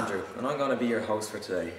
Andrew, and I'm going to be your host for today.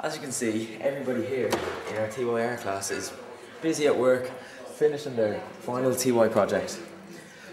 As you can see, everybody here in our TYR class is busy at work, finishing their final TY project.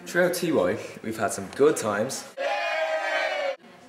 Throughout TY, we've had some good times,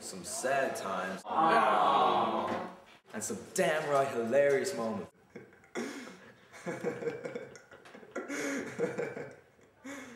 some sad times, and some damn right hilarious moments.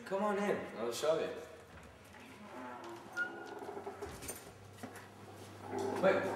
Come on in, I'll show you. 喂。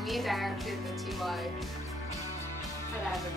And when me and Darren did the TY 11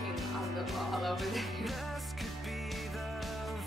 thing on the wall over there.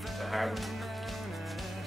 the hard one.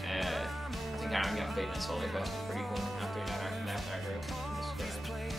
Uh, I think Aaron got beaten in Salt Lake Fest was pretty cool after he got our, left our group. It was great.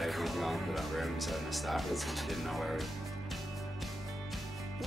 Like we belonged to that room, so in the staff was which didn't know where we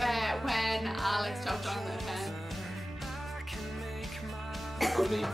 Uh, when Alex jumped on the pen. Probably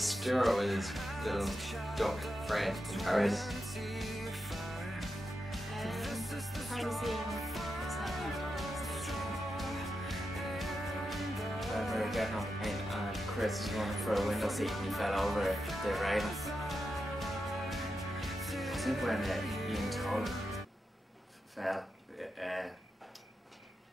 Sturo with his little duck friend in Paris. Probably seeing when we were getting plane and Chris was going for a window seat and he fell over the railing. I think when uh, Ian Toll fell, uh,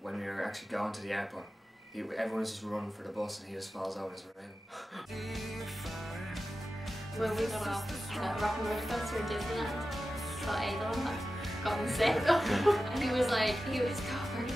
when we were actually going to the airport, he, everyone was just running for the bus and he just falls over his railing. when we got off on a rock and roller coaster in Disneyland. So Adon had gotten sick and he was like, he was covered.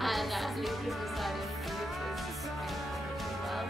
And uh, Lucas was that and Lucas was kind of covered as well.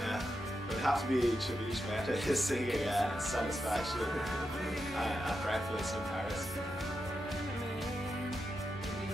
Yeah. It would have to be Chavish Mehta singing uh, Satisfaction uh, at breakfast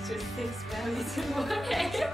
just six bellies in one day.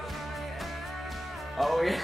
Oh yeah.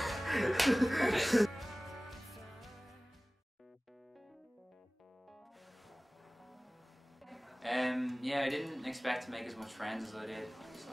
Um, yeah, I didn't expect to make as much friends as I did. So.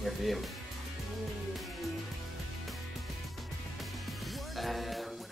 Here for you. Um,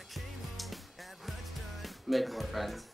make more friends.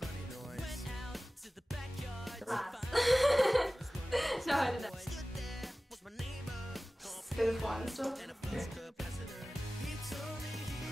Bit of fun stuff.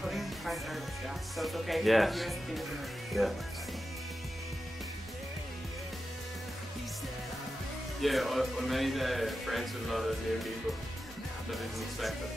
Putting partner yeah, so it's okay. Yeah. You guys think of it. Yeah. Yeah, I, I made uh, friends with a lot of new people that I didn't expect it.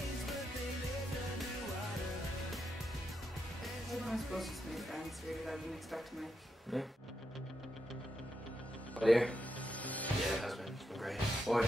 Everyone's supposed to make friends really that I didn't expect to make. Yeah. What here? Yeah, it has been. It's been great. Boy.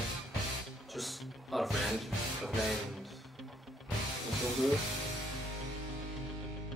Just a lot of friends I've made and it's.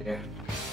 Yeah.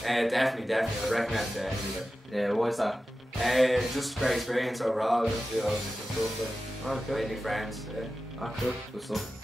Uh, definitely, definitely. I recommend it to anybody. Yeah, what is that? Uh, just great experience overall. Got to do all the different stuff. Oh, and made new friends. Yeah. Ah, cool. Good stuff.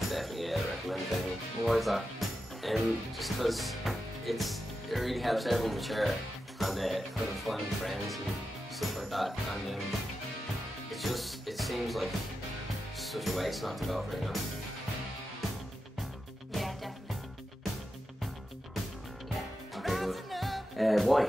Definitely, yeah, I recommend it to anyone. What is that? Um, just because it's it really helps everyone mature and uh, kind of find friends and stuff like that. And um, it's just it seems like such a waste not to go for it, you Uh, why?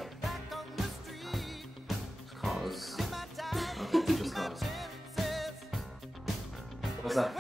Cause. Okay, just cause. What's that?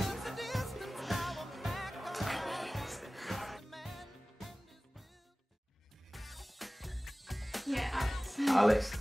Yeah, Alex. Alex.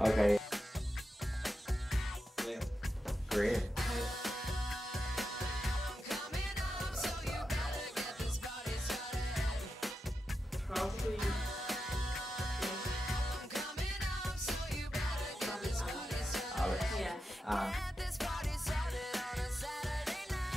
Okay. Yeah. Great.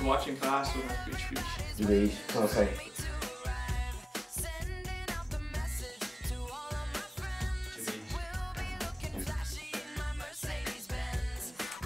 Watching class with my beach beach. You read. Okay.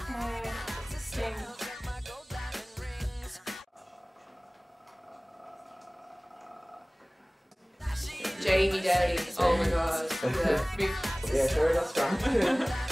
Uh, Jamie Daddy. Oh my god. Yeah. Yeah, sure, that's fine.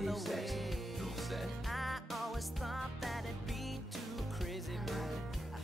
New section. No said.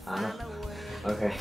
Anna. Okay.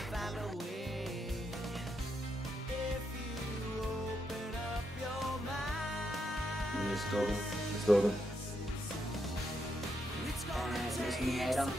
New Dublin. Miss Dublin. Miss me Adam.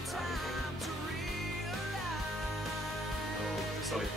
Sorry.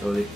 Sully.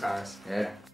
Paris. yeah.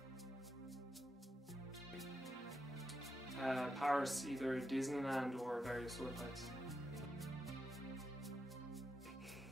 Paris, either Disneyland or various other places.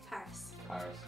Paris. Paris.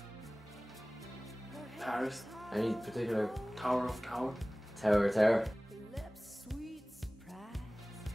Paris, Any particular Tower of Tower. tower of tower?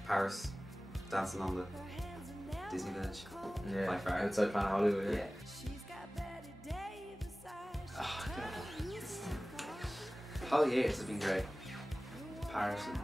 Paris. Dancing on the Disney Village. Yeah. By far. Outside Planet Hollywood. Yeah. Oh, God. Whole years has been great. Paris and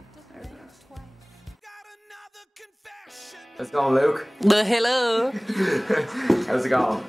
How's it going, Luke? The hello. How's it going?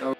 Go.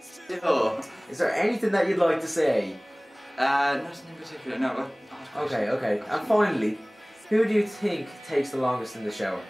Still. Is there anything that you'd like to say? Uh, nothing in particular. No. Okay, okay. And finally, who do you think takes the longest in the shower?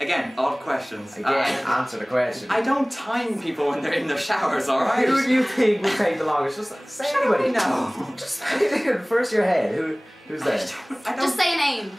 Again, odd questions. Again, Uh, answer the question. I don't time people when they're in their showers, alright? Who do you think would take the longest? Just say Shut anybody. no. Just say it. First your head. Who? Who's that? I don't. Just say a name.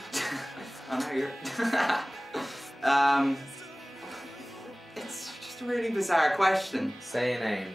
I know you're. um, it's just a really bizarre question. Say a name.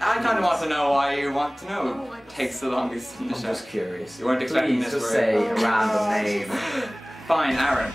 I kind of want to know why you want to Oh know. my God. Takes the longest in the I'm show. just curious. You weren't expecting Please this just word. say a random name. Fine, Aaron.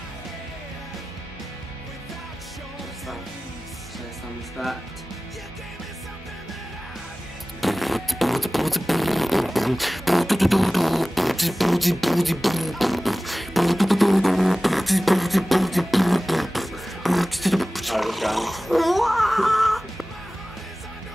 Just on the spot.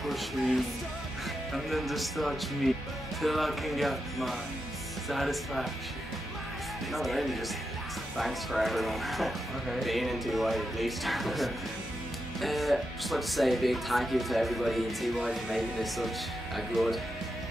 Push me, and then just touch me till I can get my satisfaction. No, really, just thanks for everyone Okay. being in TY at least. Uh, just like to say a big thank you to everybody in TY for making this such a good,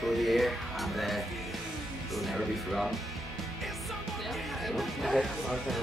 good year, and uh, it will never be forgotten. Yeah. Okay. Okay.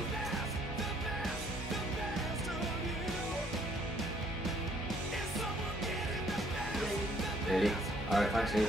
Really? Alright, thanks, Neil.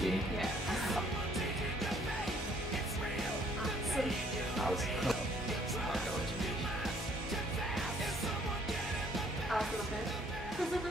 Jean. Yeah. Alice.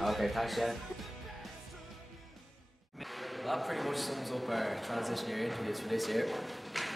Okay, thanks, Jen. Transition year interviews for this year.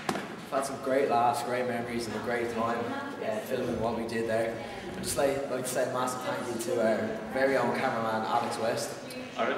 We've had some great laughs, great memories, and a great time uh, filming what we did there. I'd just like, like to say a massive thank you to our very own cameraman, Alex West. Alright.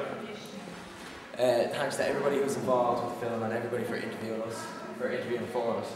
Uh, thanks to everybody who's involved with the film and everybody for interviewing us, for interviewing for us.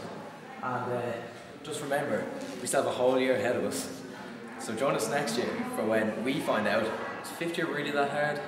And uh, just remember, we still have a whole year ahead of us. So join us next year for when we find out, is fifth year really that hard?